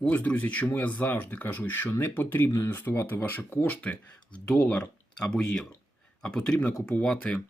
Ось, друзі, чому я завжди кажу, що не потрібно інвестувати ваші кошти в долар або євро, а потрібно купувати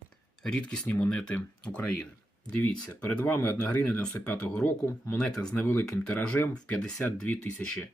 рідкісні монети України. Дивіться, перед вами 1 гривня 95-го року, монета з невеликим тиражем в 52 тисячі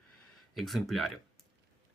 екземплярів,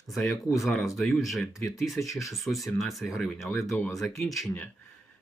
за яку зараз дають вже 2617 гривень, але до закінчення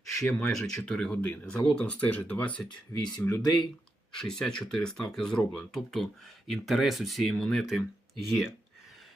ще майже 4 години. За лотом стежить 28 людей, 64 ставки зроблено. Тобто інтерес у цієї монети є.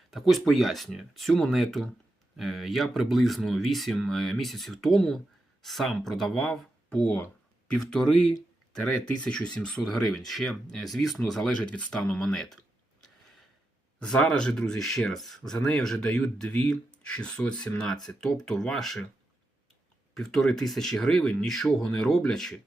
Так ось пояснюю, цю монету е, я приблизно 8 е, місяців тому сам продавав по 1,5-1700 гривень. Ще, е, звісно, залежить від стану монет. Зараз же, друзі, ще раз, за неї вже дають 2,617. Тобто ваші півтори тисячі гривень, нічого не роблячи,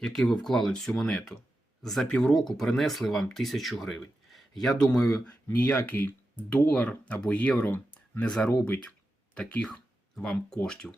які ви вклали в цю монету, за півроку принесли вам тисячу гривень. Я думаю, ніякий долар або євро не заробить таких вам коштів.